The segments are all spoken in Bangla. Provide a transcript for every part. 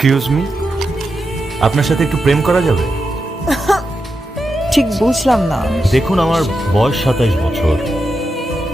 এক্সকিউজ মি আপনার সাথে একটু প্রেম করা যাবে? ঠিক বুঝলাম না। দেখুন আমার বয়স সাতাইশ বছর।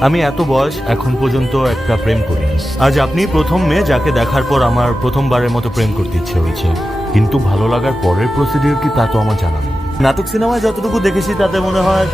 আমি এত বয়স এখন পর্যন্ত একটা প্রেম করিনি। আজ আপনি প্রথম মেয়ে যাকে দেখার পর আমার প্রথমবারের মতো প্রেম করতে ইচ্ছে হয়েছে। কিন্তু ভালো লাগার পরের প্রসিডিউর কি তা তো আমার জানা নেই। নাটক সিনেমায় যতটুকু দেখেছি তাতে মনে হয়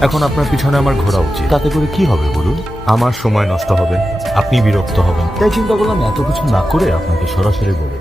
এখন আপনার পিছনে আমার ঘোরা উচিত। তাতে করে কি হবে বলুন? আমার সময় নষ্ট হবে। আপনি বিরক্ত হবেন। তাই চিন্তা করলাম এত কিছু না করে আপনাকে সরাসরি বলে।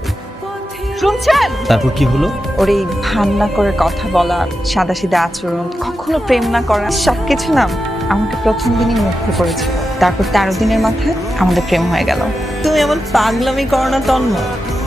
শুনছেন? তারপর কি হলো? ওর এই ভান্না করে কথা বলা সাদা সিধা আচরণ কখনো প্রেম না করা সবকিছু না আমাকে প্রথম দিনই মুগ্ধ করেছিল। তারপর তেরো দিনের মাথায় আমাদের প্রেম হয়ে গেল। তুমি এমন পাগলামি করো না তন্ম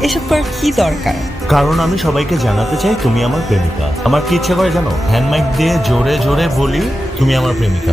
এসব করার কি দরকার? কারণ আমি সবাইকে জানাতে চাই তুমি আমার প্রেমিকা। আমার কি ইচ্ছে করে জানো? হ্যান্ড মাইক দিয়ে জোরে জোরে বলি তুমি আমার প্রেমিকা।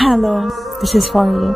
Hello this is for you